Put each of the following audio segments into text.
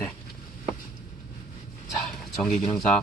네. 자, 전기기능사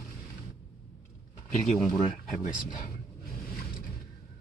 필기 공부를 해보겠습니다.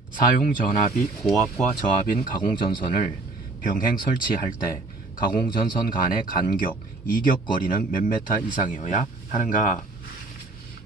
사용 전압이 고압과 저압인 가공전선을 병행 설치할 때 가공전선 간의 간격, 이격 거리는 몇 메타 이상이어야 하는가?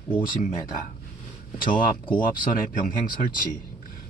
50m. 저압 고압선의 병행 설치.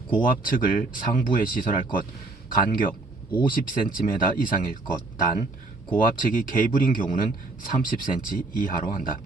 고압 측을 상부에 시설할 것. 간격 50cm 이상일 것. 단 고압 측이 케이블인 경우는 30cm 이하로 한다.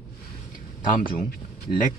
다음 중 렉,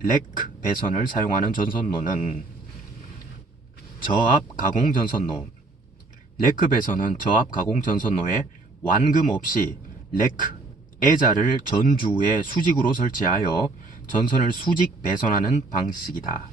렉 배선을 사용하는 전선로는 저압 가공 전선로. 레크 배선은 저압 가공 전선로에 완금 없이 레크 애자를 전주에 수직으로 설치하여 전선을 수직 배선하는 방식이다.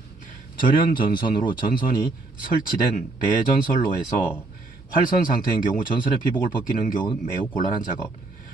절연 전선으로 전선이 설치된 배전선로에서 활선 상태인 경우 전선의 피복을 벗기는 경우 매우 곤란한 작업.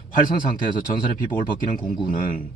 활선 상태에서 전선의 피복을 벗기는 공구는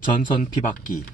전선 피박기,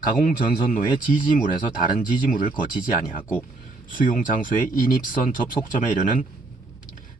가공 전선로의 지지물에서 다른 지지물을 거치지 아니하고 수용 장소의 인입선 접속점에 이르는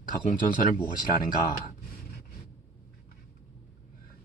가공 전선을 무엇이라 하는가?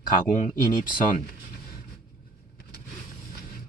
가공 인입선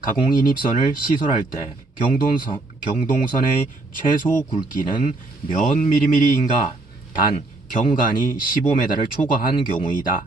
가공 인입선을 시설할 때 경동선, 경동선의 최소 굵기는 몇 미리미리인가? 단 경간이 15m를 초과한 경우이다.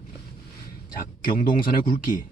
자, 경동선의 굵기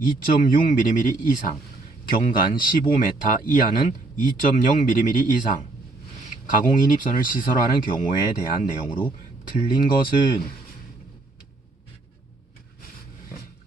2.6mm 이상, 경간 15m 이하는 2.0mm 이상, 가공 인입선을 시설하는 경우에 대한 내용으로 틀린 것은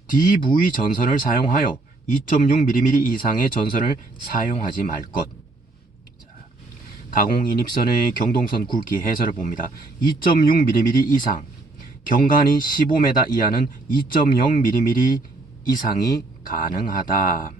DV 전선을 사용하여 2.6mm 이상의 전선을 사용하지 말 것. 자, 가공 인입선의 경동선 굵기 해설을 봅니다. 2.6mm 이상, 경간이 15m 이하는 2.0mm 이상이 가능하다.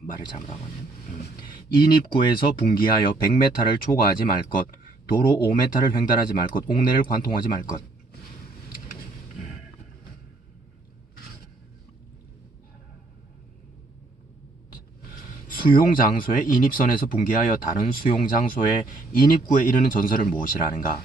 말을 잘못한 거네. 음. 인입구에서 분기하여 100m를 초과하지 말 것. 도로 5m를 횡단하지 말 것. 옥내를 관통하지 말 것. 음. 수용 장소의 인입선에서 분기하여 다른 수용 장소의 인입구에 이르는 전선을 무엇이라 하는가?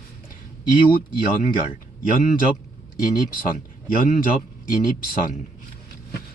이웃 연결, 연접 인입선, 연접 인입선.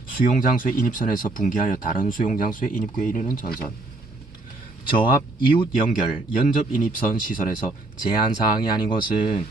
수용 장소의 인입선에서 분기하여 다른 수용 장소의 인입구에 이르는 전선. 저압 이웃 연결, 연접 인입선 시설에서 제한 사항이 아닌 것은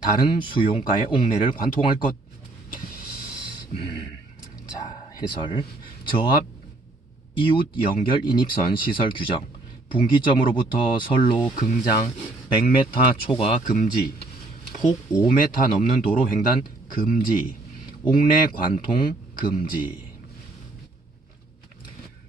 다른 수용가의 옥내를 관통할 것. 음, 자, 해설. 저압 이웃 연결 인입선 시설 규정. 분기점으로부터 선로 긍장 100m 초과 금지. 폭 5m 넘는 도로 횡단 금지. 옥내 관통 금지.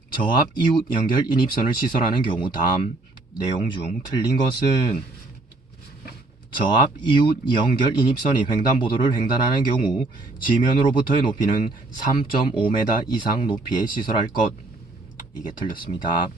저압 이웃 연결 인입선을 시설하는 경우 다음 내용 중 틀린 것은 저압 이웃 연결 인입선이 횡단보도를 횡단하는 경우 지면으로부터의 높이는 3.5m 이상 높이에 시설할 것. 이게 틀렸습니다.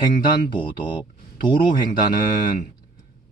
횡단보도, 도로 횡단은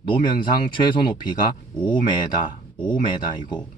노면상 최소 높이가 5m, 5m이고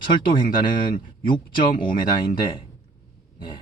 철도 횡단은 6.5m인데 네.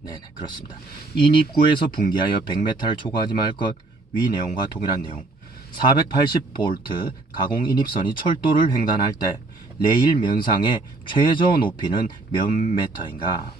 네네 그렇습니다. 인입구에서 분기하여 100m를 초과하지 말 것 위 내용과 동일한 내용 480V 가공 인입선이 철도를 횡단할 때 레일 면상의 최저 높이는 몇 m인가?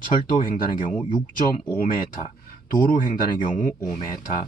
철도 횡단의 경우 6.5m, 도로 횡단의 경우 5m.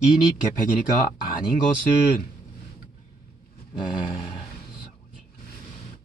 인입 개폐기니까 아닌 것은 에,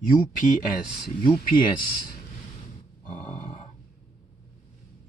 UPS, UPS, 어,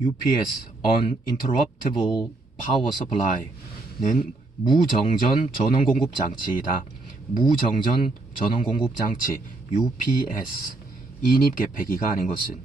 UPS, Uninterruptible Power Supply는 무정전 전원 공급 장치이다. 무정전 전원 공급 장치 UPS 인입 개폐기가 아닌 것은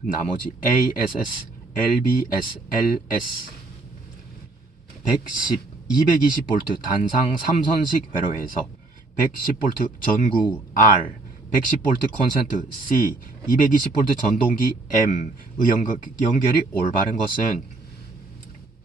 나머지 ASS, LBS, LS 110, 220V 단상 3선식 회로에서 110V 전구 R, 110V 콘센트 C, 220V 전동기 M 연결이 올바른 것은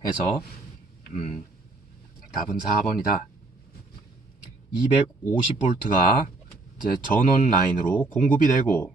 해서 음, 답은 4번이다. 250V가 이제 전원 라인으로 공급이 되고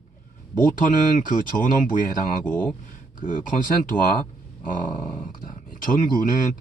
모터는 그 전원부에 해당하고 그 콘센트와 어 그다음 전구는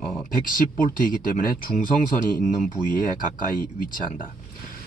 어, 110V이기 때문에 중성선이 있는 부위에 가까이 위치한다.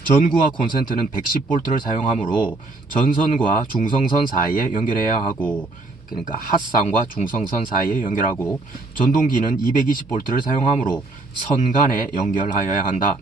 전구와 콘센트는 110V를 사용하므로 전선과 중성선 사이에 연결해야 하고 그러니까 핫상과 중성선 사이에 연결하고 전동기는 220V를 사용하므로 선 간에 연결하여야 한다.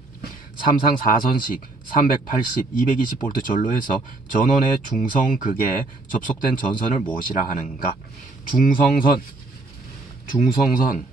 3상 4선식 380, 220V 전로에서 전원의 중성극에 접속된 전선을 무엇이라 하는가? 중성선, 중성선,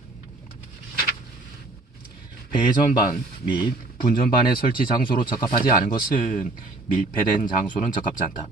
배전반 및 분전반의 설치 장소로 적합하지 않은 것은 밀폐된 장소는 적합지 않다.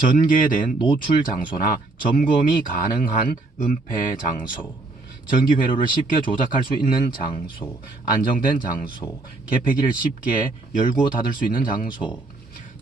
전개된 노출 장소나 점검이 가능한 은폐 장소, 전기 회로를 쉽게 조작할 수 있는 장소, 안정된 장소, 개폐기를 쉽게 열고 닫을 수 있는 장소,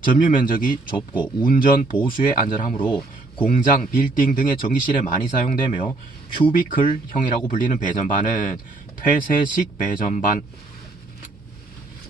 점유 면적이 좁고 운전 보수에 안전하므로 공장, 빌딩 등의 전기실에 많이 사용되며 큐비클 형이라고 불리는 배전반은 폐쇄식 배전반,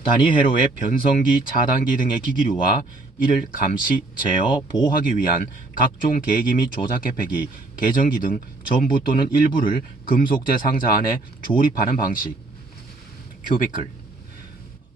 단위 회로의 변성기, 차단기 등의 기기류와 이를 감시, 제어, 보호하기 위한 각종 계기 및 조작 개폐기, 개전기 등 전부 또는 일부를 금속재 상자 안에 조립하는 방식. 큐비클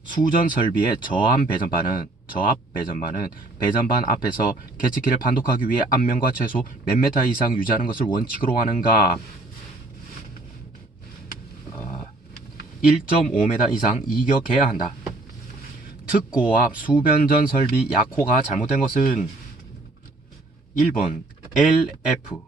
수전 설비의 저압 배전반은 저압 배전반은 배전반 앞에서 계측기를 판독하기 위해 앞면과 최소 몇 메타 이상 유지하는 것을 원칙으로 하는가? 어, 1.5m 이상 이격해야 한다. 특고압 수변전 설비 약호가 잘못된 것은 1번 LF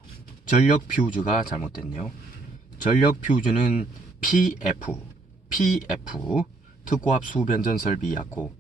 전력 퓨즈가 잘못됐네요. 전력 퓨즈는 PF PF 특고압 수변전 설비 약호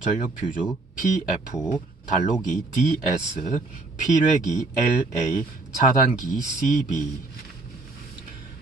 전력 퓨즈 PF 달로기 DS 피뢰기 LA 차단기 CB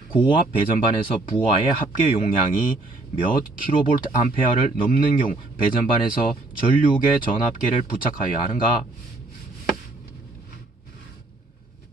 고압 배전반에서 부하의 합계 용량이 몇 킬로볼트 암페어를 넘는 경우 배전반에서 전류계 전압계를 부착하여야 하는가?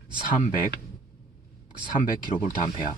300 300 킬로볼트 암페어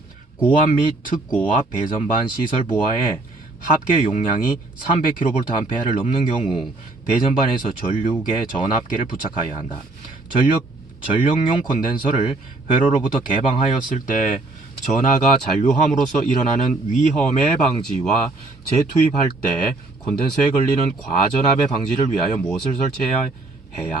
고압 및 특고압 배전반 시설 부하의 합계 용량이 300 킬로볼트 암페어를 넘는 경우 배전반에서 전류계 전압계를 부착하여야 한다. 전력 전력용 콘덴서를 회로로부터 개방하였을 때 전하가 잔류함으로써 일어나는 위험의 방지와 재투입할 때 콘덴서에 걸리는 과전압의 방지를 위하여 무엇을 설치해야 해야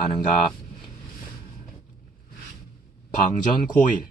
하는가? 방전 코일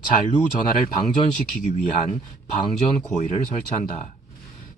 잔류 전하를 방전시키기 위한 방전 코일을 설치한다.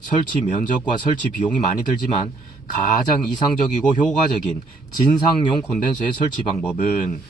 설치 면적과 설치 비용이 많이 들지만 가장 이상적이고 효과적인 진상용 콘덴서의 설치 방법은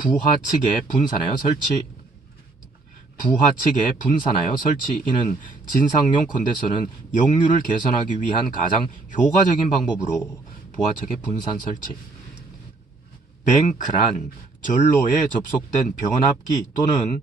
부하 측에 분산하여 설치. 부하 측에 분산하여 설치. 이는 진상용 콘덴서는 역류를 개선하기 위한 가장 효과적인 방법으로 부하 측에 분산 설치. 뱅크란 전로에 접속된 변압기 또는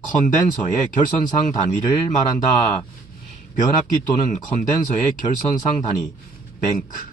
컨덴서의 결선상 단위를 말한다. 변압기 또는 컨덴서의 결선상 단위 뱅크.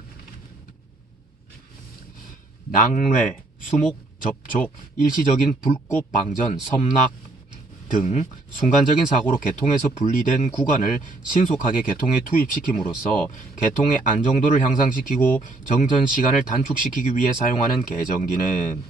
낭뢰, 수목 접촉, 일시적인 불꽃 방전, 섬락 등 순간적인 사고로 개통에서 분리된 구간을 신속하게 개통에 투입시킴으로써 개통의 안정도를 향상시키고 정전 시간을 단축시키기 위해 사용하는 개전기는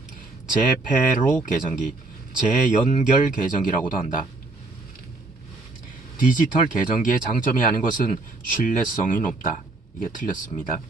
재폐로 개전기, 재연결 개전기라고도 한다. 디지털 개전기의 장점이 아닌 것은 신뢰성이 높다. 이게 틀렸습니다.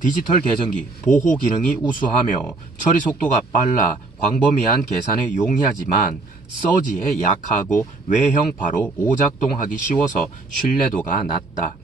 디지털 개전기 보호 기능이 우수하며 처리 속도가 빨라 광범위한 계산에 용이하지만 서지에 약하고 외형파로 오작동하기 쉬워서 신뢰도가 낮다.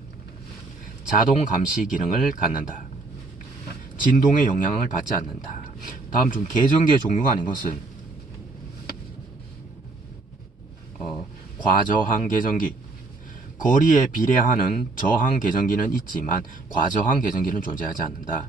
자동 감시 기능을 갖는다. 진동의 영향을 받지 않는다. 다음 중 개전기의 종류가 아닌 것은 어, 과저항 개전기 거리에 비례하는 저항 개전기는 있지만 과저항 개전기는 존재하지 않는다.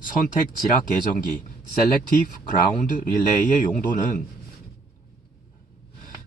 선택 지락 개전기 Selective Ground Relay의 용도는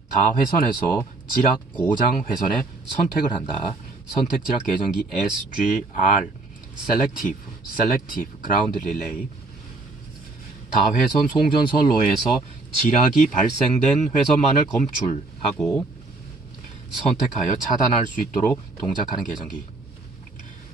다회선에서 지락 고장 회선에 선택을 한다. 선택 지락 개전기 SGR Selective Selective Ground Relay 다회선 송전선로에서 지락이 발생된 회선만을 검출하고 선택하여 차단할 수 있도록 동작하는 계정기.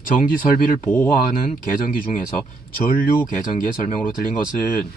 전기 설비를 보호하는 개전기 중에서 전류 개전기의 설명으로 들린 것은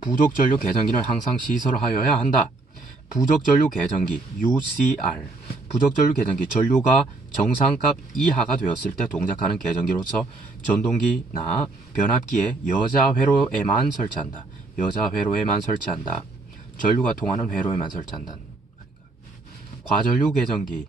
부족 전류 개전기는 항상 시설하여야 한다. 부족 전류 개전기 UCR 부족 전류 개전기 전류가 정상값 이하가 되었을 때 동작하는 개전기로서 전동기나 변압기에 여자 회로에만 설치한다. 여자 회로에만 설치한다. 전류가 통하는 회로에만 설치한다. 과전류 개전기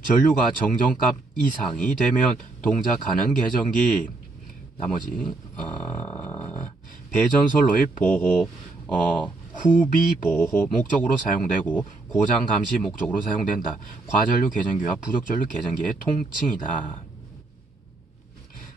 전류가 정정값 이상이 되면 동작하는 개전기 나머지 어, 배전솔로의 보호 어, 후비 보호 목적으로 사용되고 고장 감시 목적으로 사용된다. 과전류 개전기와 부적전류 개전기의 통칭이다.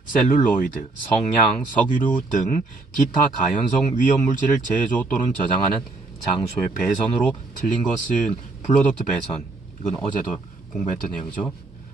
셀룰로이드, 성냥, 석유류 등 기타 가연성 위험물질을 제조 또는 저장하는 장소의 배선으로 틀린 것은 플로덕트 배선. 이건 어제도 공부했던 내용이죠.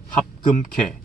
합금캐,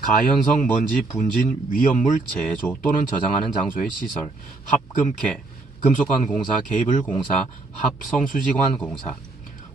가연성 먼지 분진 위험물 제조 또는 저장하는 장소의 시설, 합금캐, 금속관 공사, 케이블 공사, 합성수지관 공사,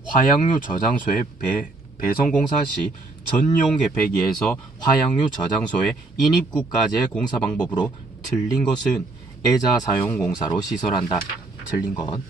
화약류 저장소의 배, 배송 공사 시 전용 개폐기에서 화약류 저장소의 인입구까지의 공사 방법으로 틀린 것은 애자 사용 공사로 시설한다. 틀린 것.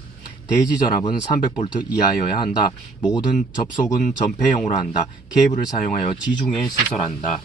대지 전압은 300V 이하여야 한다. 모든 접속은 전폐형으로 한다. 케이블을 사용하여 지중해에 시설한다.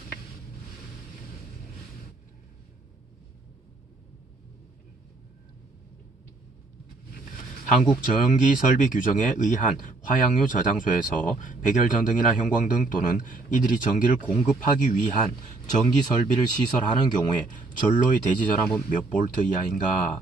한국 전기 설비 규정에 의한 화약류 저장소에서 백열전등이나 형광등 또는 이들이 전기를 공급하기 위한 전기 설비를 시설하는 경우에 전로의 대지 전압은 몇 볼트 이하인가?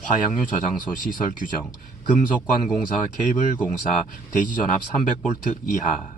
화약류 저장소 시설 규정, 금속관 공사, 케이블 공사, 대지 전압 300볼트 이하.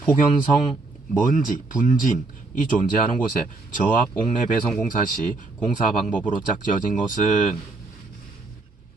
폭연성 먼지, 분진이 존재하는 곳에 저압 옥내 배송 공사 시 공사 방법으로 짝지어진 것은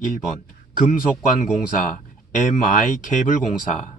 1번 금속관 공사, MI 케이블 공사,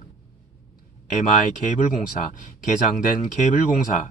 MI 케이블 공사, 개장된 케이블 공사,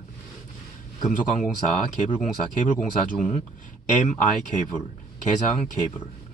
금속관 공사, 케이블 공사, 케이블 공사 중 MI 케이블, 개장 케이블.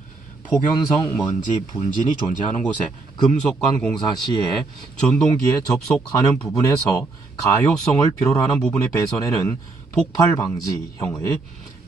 폭연성 먼지 분진이 존재하는 곳에 금속관 공사 시에 전동기에 접속하는 부분에서 가요성을 필요로 하는 부분의 배선에는 폭발 방지형의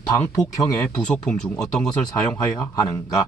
방폭형의 부속품 중 어떤 것을 사용하여야 하는가?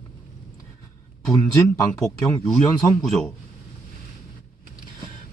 분진 방폭형 유연성 구조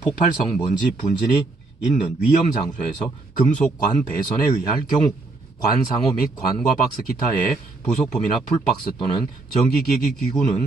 폭발성 먼지 분진이 있는 위험 장소에서 금속관 배선에 의할 경우 관상호 및 관과 박스 기타의 부속품이나 풀박스 또는 전기기기 기구는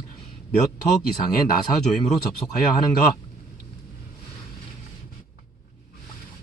몇 턱 이상의 나사 조임으로 접속하여야 하는가?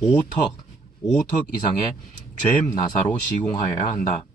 5턱, 5턱 이상의 죬 나사로 시공하여야 한다.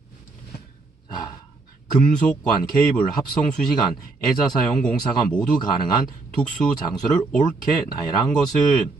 자, 금속관, 케이블, 합성 수지관, 애자 사용 공사가 모두 가능한 특수 장소를 옳게 나열한 것은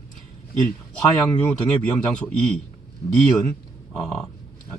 1. 화약류 등의 위험 장소 2. 니은 어,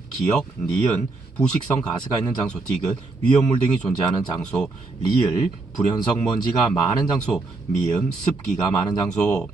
기억, 니은 부식성 가스가 있는 장소 디귿 위험물 등이 존재하는 장소 리을 불연성 먼지가 많은 장소 미음 습기가 많은 장소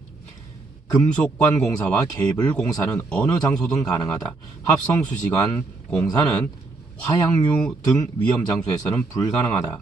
금속관 공사와 케이블 공사는 어느 장소든 가능하다. 합성 수지관 공사는 화약류 등 위험 장소에서는 불가능하다.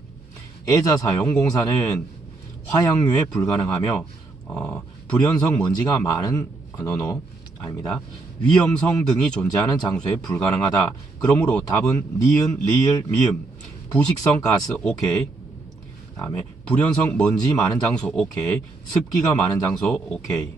애자 사용 공사는 화약류에 불가능하며 어, 불연성 먼지가 많은 어, 노 노 아닙니다. 위험성 등이 존재하는 장소에 불가능하다. 그러므로 답은 니은, 리을, 미음. 부식성 가스 오케이. 다음에 불연성 먼지 많은 장소 오케이. 습기가 많은 장소 오케이.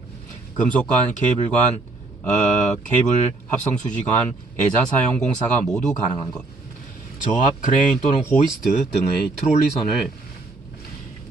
금속관, 케이블관, 어, 케이블 합성 수지관, 애자 사용 공사가 모두 가능한 것. 저압 크레인 또는 호이스트 등의 트롤리선을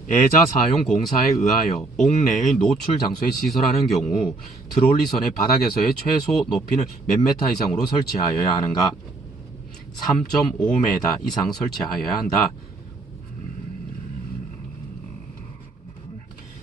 애자 사용 공사에 의하여 옥내의 노출 장소에 시설하는 경우 트롤리선의 바닥에서의 최소 높이는 몇 메타 이상으로 설치하여야 하는가? 3.5m 이상 설치하여야 한다.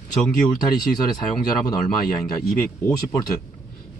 전기 울타리 시설의 사용 전압은 얼마 이하인가? 250V.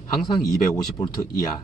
항상 250V 이하.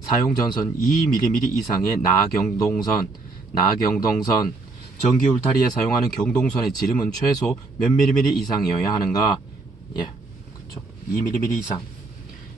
사용 전선 2mm 이상의 나경동선, 나경동선. 전기 울타리에 사용하는 경동선의 지름은 최소 몇 mm 이상이어야 하는가? 예, 그렇죠. 2mm 이상.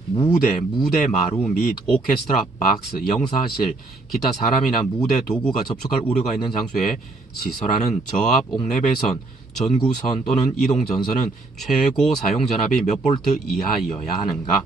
무대, 무대 마루 및 오케스트라, 박스, 영사실, 기타 사람이나 무대 도구가 접촉할 우려가 있는 장소에 시설하는 저압 옥내배선, 전구선 또는 이동 전선은 최고 사용 전압이 몇 볼트 이하이어야 하는가?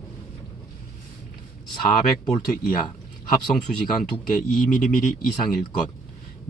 400V 이하, 합성 수지간 두께 2mm 이상일 것.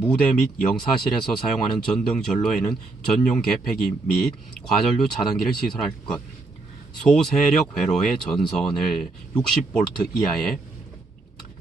무대 및 영사실에서 사용하는 전등 전로에는 전용 개폐기 및 과전류 차단기를 시설할 것. 소세력 회로의 전선을 60V 이하의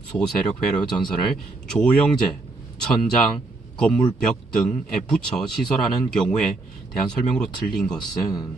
소세력 회로 전선을 조영제, 천장, 건물 벽 등에 붙여 시설하는 경우에 대한 설명으로 틀린 것은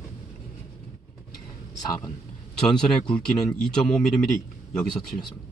4번 전선의 굵기는 2.5mm 여기서 틀렸습니다.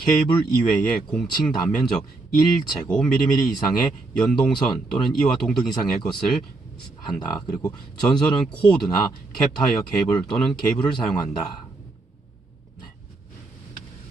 케이블 이외의 공칭 단면적 1제곱mm 이상의 연동선 또는 이와 동등 이상의 것을 한다. 그리고 전선은 코드나 캡타이어 케이블 또는 케이블을 사용한다. 네.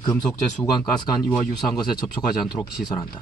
금속재, 수관, 가스관 이와 유사한 것에 접촉하지 않도록 시설한다.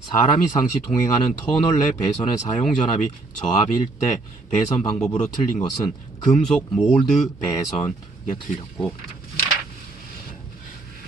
사람이 상시 통행하는 터널 내 배선의 사용 전압이 저압일 때 배선 방법으로 틀린 것은 금속 몰드 배선 이게 틀렸고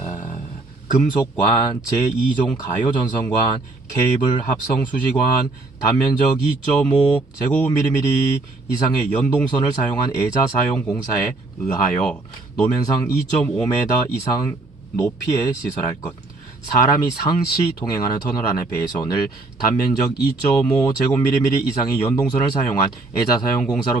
어, 금속관, 제2종 가요전선관, 케이블 합성 수지관, 단면적 2.5 제곱밀리미리 이상의 연동선을 사용한 애자 사용 공사에 의하여 노면상 2.5m 이상 높이에 시설할 것. 사람이 상시 통행하는 터널 안의 배선을 단면적 2.5 제곱밀리미리 이상의 연동선을 사용한 애자 사용 공사로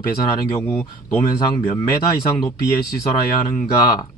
배선하는 경우 노면상 몇 메다 이상 높이에 시설해야 하는가?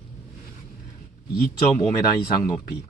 2.5m 이상 높이.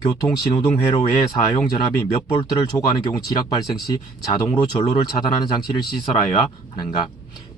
교통 신호등 회로의 사용 전압이 몇 볼트를 초과하는 경우 지락 발생 시 자동으로 전로를 차단하는 장치를 시설하여야 하는가?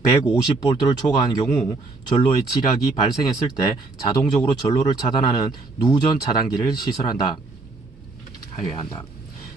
150볼트를 초과하는 경우 전로의 지락이 발생했을 때 자동적으로 전로를 차단하는 누전 차단기를 시설한다. 하여야 한다.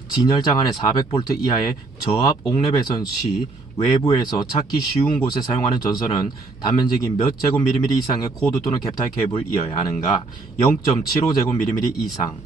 진열장 안에 400볼트 이하의 저압 옥내 배선 시 외부에서 찾기 쉬운 곳에 사용하는 전선은 단면적이 몇 제곱밀리미리 이상의 코드 또는 캡타이 케이블을 이어야 하는가? 0.75 제곱밀리미리 이상.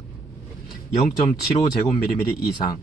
0.75 제곱밀리미리 이상.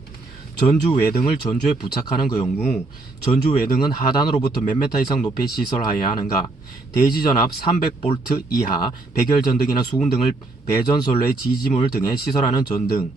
전주 외등을 전주에 부착하는 경우 전주 외등은 하단으로부터 몇 메타 이상 높이에 시설하여야 하는가? 대지 전압 300볼트 이하 백열 전등이나 수은 등을 배전선로의 지지물 등에 시설하는 전등.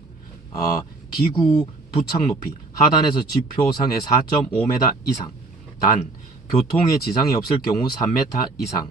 어, 기구 부착 높이 하단에서 지표상의 4.5m 이상. 단 교통에 지장이 없을 경우 3m 이상.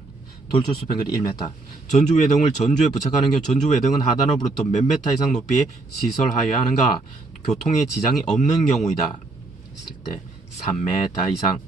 돌출 수평距 1m. 전주 외등을 전주에 부착하는 경우 전주 외등은 하단으로부터 몇 메타 이상 높이에 시설하여야 하는가? 교통에 지장이 없는 경우이다. 했을 때 3m 이상.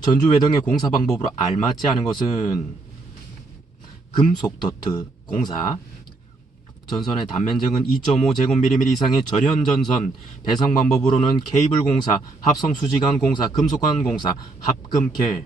전주 외등의 공사 방법으로 알맞지 않은 것은 금속 더트 공사, 전선의 단면적은 2.5제곱밀리미터 이상의 절연 전선, 배상 방법으로는 케이블 공사, 합성 수지관 공사, 금속관 공사, 합금계,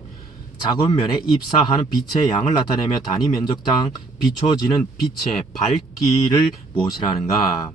작업면에 입사하는 빛의 양을 나타내며 단위 면적당 비춰지는 빛의 밝기를 무엇이라는가?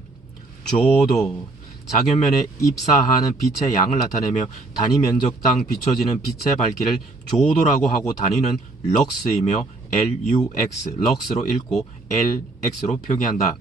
조도. 작업면에 입사하는 빛의 양을 나타내며 단위 면적당 비춰지는 빛의 밝기를 조도라고 하고 단위는 럭스이며 LUX, 럭스로 읽고 LX로 표기한다.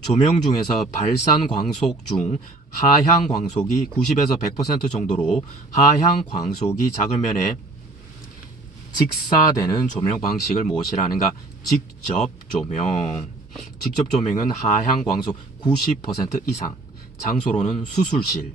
조명 중에서 발산 광속 중 하향 광속이 90에서 100% 정도로 하향 광속이 작으면에 직사되는 조명 방식을 무엇이라는가? 직접 조명. 직접 조명은 하향 광속 90% 이상. 장소로는 수술실.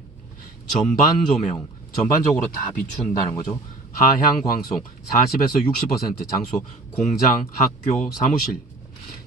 전반 조명. 전반적으로 다 비춘다는 거죠. 하향 광속 40에서 60% 장소 공장, 학교, 사무실.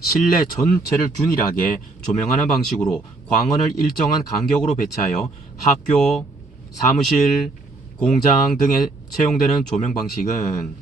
실내 전체를 균일하게 조명하는 방식으로 광원을 일정한 간격으로 배치하여 학교, 사무실, 공장 등에 채용되는 조명 방식은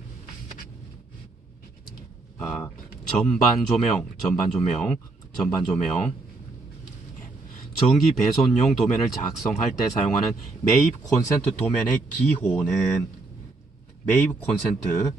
아, 전반 조명, 전반 조명, 전반 조명. 전기 배선용 도면을 작성할 때 사용하는 매입 콘센트 도면의 기호는 매입 콘센트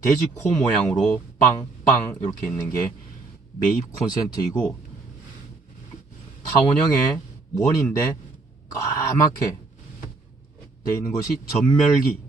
돼지 코 모양으로 빵빵 이렇게 있는 게 매입 콘센트이고 타원형의 원인데 까맣게 돼 있는 것이 전멸기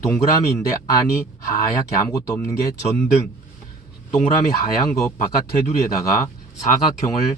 동그라미인데 안이 하얗게 아무것도 없는 게 전등 동그라미 하얀 거 바깥 테두리에다가 사각형을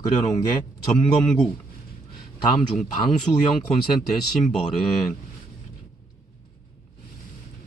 그려놓은 게 점검구. 다음 중 방수형 콘센트의 심벌은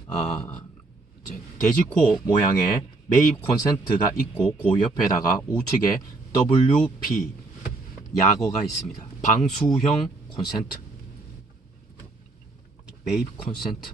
아, 돼지코 모양의 매입 콘센트가 있고 그 옆에다가 우측에 WP 약어가 있습니다. 방수형 콘센트. 매입 콘센트.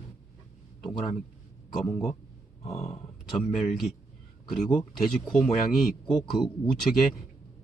동그라미 검은 거? 어, 전멸기 그리고 돼지 코 모양이 있고 그 우측에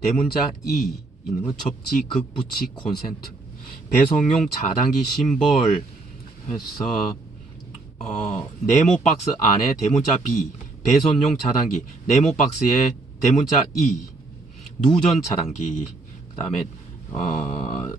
대문자 E 있는 건 접지 극붙이 콘센트. 배송용 자단기 심벌 해서 어, 네모 박스 안에 대문자 B 배송용 자단기 네모 박스에 대문자 E 누전 자단기. 그 다음에 어,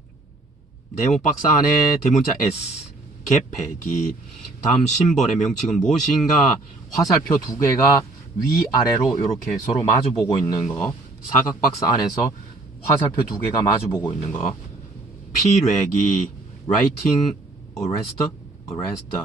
네모 박스 안에 대문자 S 개폐기. 다음 심벌의 명칭은 무엇인가? 화살표 두 개가 위아래로 이렇게 서로 마주보고 있는 거. 사각 박스 안에서 화살표 두 개가 마주보고 있는 거. 피뢰기. Writing arrest? Arrest.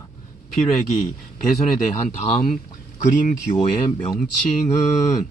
피뢰기. 배선에 대한 다음 그림 기호의 명칭은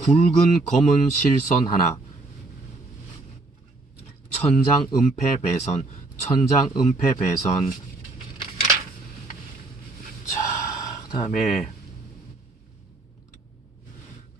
굵은 검은 실선 하나. 천장 은폐 배선. 천장 은폐 배선 자 그 다음에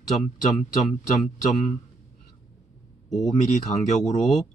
점점점점점 5mm 간격으로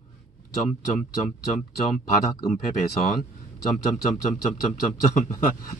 점점점점점 바닥 은폐 배선 점점점점점점점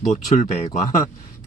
노출 배관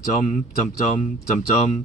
점점점점점점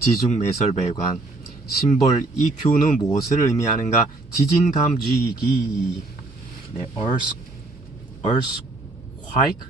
지중 매설 배관 심벌 EQ는 무엇을 의미하는가 지진 감지기 네 earth earthquake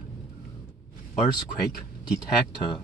earthquake detector